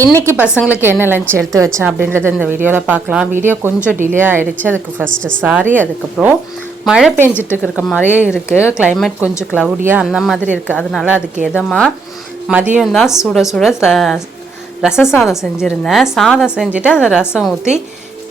இன்றைக்கி பசங்களுக்கு என்ன லஞ்ச் எடுத்து வச்சேன் அப்படின்றத இந்த வீடியோவில் பார்க்கலாம். வீடியோ கொஞ்சம் டிலே ஆகிடுச்சு அதுக்கு ஃபஸ்ட்டு சாரி அதுக்கப்புறம் மழை பெஞ்சிட்டு இருக்க மாதிரியே இருக்குது கிளைமேட் கொஞ்சம் க்ளவுடியாக அந்த மாதிரி இருக்குது அதனால அதுக்கு எதமாக மதியம் தான் சுட சுட த ரச சாதம் செஞ்சுருந்தேன். சாதம் செஞ்சுட்டு அதில் ரசம் ஊற்றி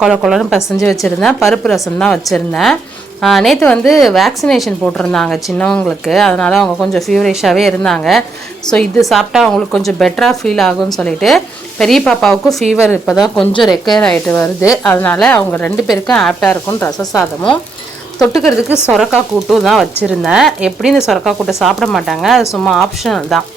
கொல கொலன்னு பசைஞ்சு வச்சுருந்தேன். பருப்பு ரசம் தான் வச்சுருந்தேன். நேற்று வந்து வேக்சினேஷன் போட்டிருந்தாங்க சின்னவங்களுக்கு. அதனால் அவங்க கொஞ்சம் ஃபியூரிஷாகவே இருந்தாங்க. ஸோ இது சாப்பிட்டா அவங்களுக்கு கொஞ்சம் பெட்டராக ஃபீல் ஆகும்னு சொல்லிட்டு பெரிய பாப்பாவுக்கும் ஃபீவர் இப்போ தான் கொஞ்சம் ரெக்கவர் ஆகிட்டு வருது. அதனால் அவங்க ரெண்டு பேருக்கும் ஆப்டாக இருக்கும் ரச சாதமும் தொட்டுக்கிறதுக்கு சொரக்காய் கூட்டும் தான் வச்சுருந்தேன். எப்படி இந்த சொரக்காய் கூட்டை சாப்பிட மாட்டாங்க. அது சும்மா ஆப்ஷனல் தான்.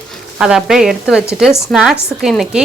அதை அப்படியே எடுத்து வச்சுட்டு ஸ்நாக்ஸுக்கு இன்றைக்கி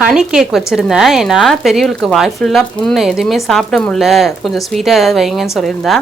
ஹனி கேக் வச்சுருந்தேன். ஏன்னா பெரியவளுக்கு வாய் ஃபுல்லாக புண்ணு எதுவுமே சாப்பிட முடில கொஞ்சம் ஸ்வீட்டாக வைங்கன்னு சொல்லியிருந்தா.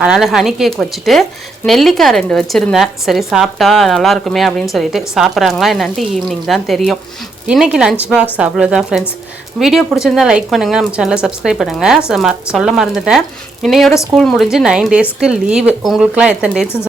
அதனால் ஹனி கேக் வச்சுட்டு நெல்லிக்காய் ரெண்டு வச்சுருந்தேன். சரி சாப்பிட்டா நல்லாயிருக்குமே அப்படின்னு சொல்லிட்டு சாப்பிட்றாங்களா என்னன்ட்டு ஈவினிங் தான் தெரியும். இன்றைக்கி லஞ்ச் பாக்ஸ் அவ்வளோதான் ஃப்ரெண்ட்ஸ் வீடியோ பிடிச்சிருந்தா லைக் பண்ணுங்கள் நம்ம சேனலை சப்ஸ்கிரைப் பண்ணுங்கள் சொல்ல மறந்துட்டேன். இன்னையோட ஸ்கூல் முடிஞ்சு நைன் டேஸ்க்கு லீவு உங்களுக்குலாம் எத்தனை டேட்ஸ்